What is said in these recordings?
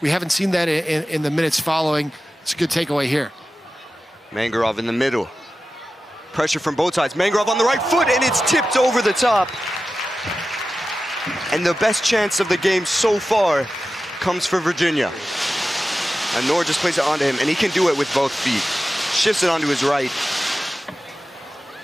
We haven't seen that in, in the minutes following. It's a good takeaway here. Mangarov in the middle. Pressure from both sides. Mangarov on the right foot, and it's tipped over the top. And the best chance of the game so far comes for Virginia. And Noor just plays it onto him, and he can do it with both feet. Shifts it onto his right.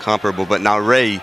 Comparable, but now Ray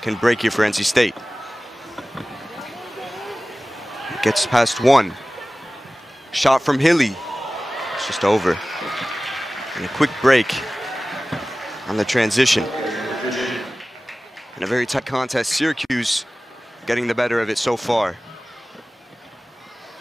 can break here for NC State. Gets past one. Shot from Hilly. It's just over. And a quick break on the transition. In a very tight contest, Syracuse getting the better of it so far.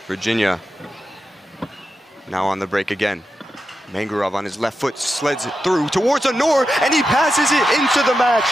Virginia now on the break again. Mangarov on his left foot sleds it through towards Annor, and he passes it into the match.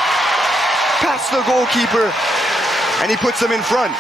Past the goalkeeper, and he puts them in front.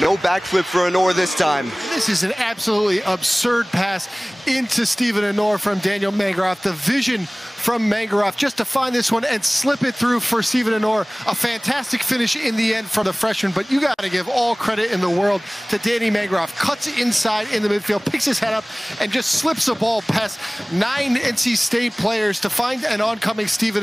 No backflip for Annor this time. This is an absolutely absurd pass into Stephen Annor from Daniel Mangarov. The vision from Mangarov just to find this one and slip it through for Stephen Annor. A fantastic finish in the end for the freshman, but you got to give all credit in the world to Danny Mangarov. Cuts inside in the midfield, picks his head up, and just slips the ball past nine NC State players to find an oncoming Stephen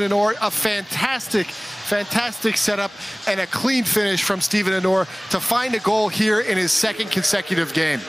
Annor. A fantastic Fantastic setup and a clean finish from Stephen Annor to find a goal here in his second consecutive game.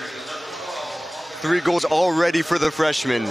Three goals already for the freshman.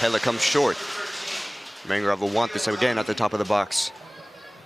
Pella comes short. Mangarov will want this again at the top of the box.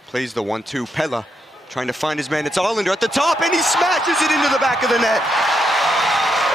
Plays the 1-2. Pella trying to find his man. It's Allender at the top, and he smashes it into the back of the net.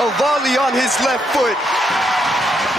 A volley on his left foot.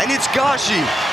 And it's Gashi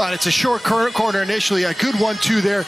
And it's a short corner initially, a good one-two there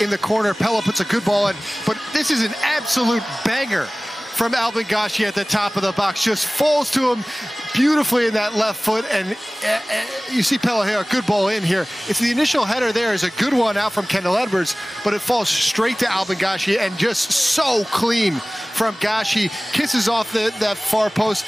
in the corner. Pella puts a good ball in, but this is an absolute banger from Albin Gashi at the top of the box. Just falls to him beautifully in that left foot, and uh, uh, you see a good ball in here. It's the initial header there is a good one out from Kendall Edwards, but it falls straight to Albin Gashi and just so clean from Gashi. Kisses off the, that far post,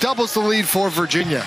doubles the lead for Virginia.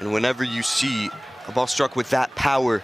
And whenever you see a ball struck with that power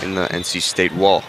in the NC State wall,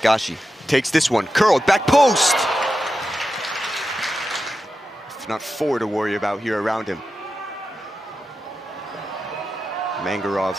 Gashi takes this one, curled, back post. If not four to worry about here around him. Mangarov.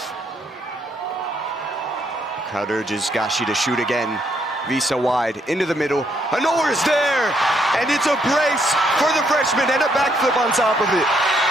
Crowd urges Gashi to shoot again. Wiese wide, into the middle. Annor is there! And it's a brace for the freshman and a backflip on top of it.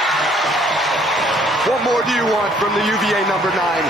What more do you want from the UVA number nine?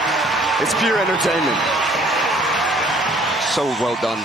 It's pure entertainment. So well done.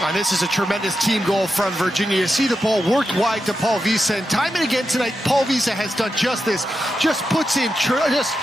And this is a tremendous team goal from Virginia. You see the ball worked wide to Paul Wiese, and time and again tonight, Paul Wiese has done just this. Just puts in just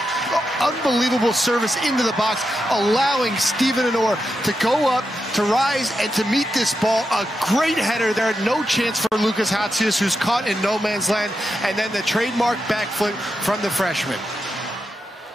unbelievable service into the box, allowing Stephen Annor to go up, to rise, and to meet this ball. A great header there. No chance for Lucas Hatzius, who's caught in no man's land. And then the trademark backflip from the freshman.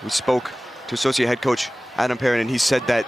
We spoke to associate head coach Adam Perron, and he said that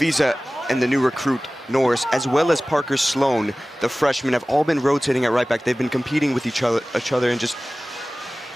Wiese and the new recruit Norris, as well as Parker Sloan, the freshman, have all been rotating at right back. They've been competing with each other, each other and just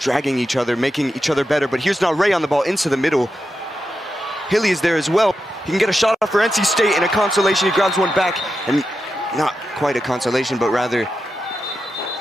dragging each other, making each other better. But here's now Ray on the ball into the middle. Hilly is there as well. He can get a shot off for NC State and a consolation. He grabs one back and not quite a consolation, but rather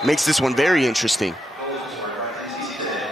makes this one very interesting.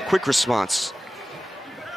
Quick response.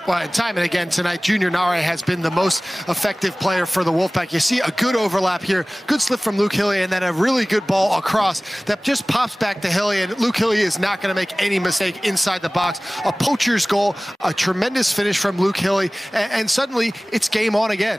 Well, time and again tonight, Junior Nare has been the most effective player for the Wolfpack. You see a good overlap here, good slip from Luke Hilly, and then a really good ball across that just pops back to Hilly, and Luke Hilly is not going to make any mistake inside the box. A poacher's goal, a tremendous finish from Luke Hilly, and, and suddenly it's game on again.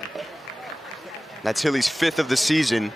That's Hilly's fifth of the season.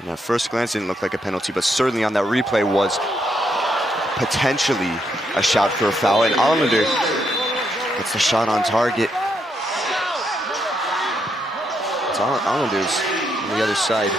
And at first glance, didn't look like a penalty, but certainly on that replay was potentially a shot for a foul. And Allender Gets the shot on target. It's Islanders on the other side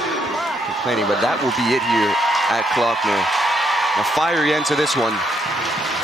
complaining, but that will be it here at Klockner. A fiery end to this one,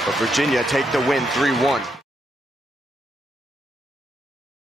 but Virginia take the win 3-1.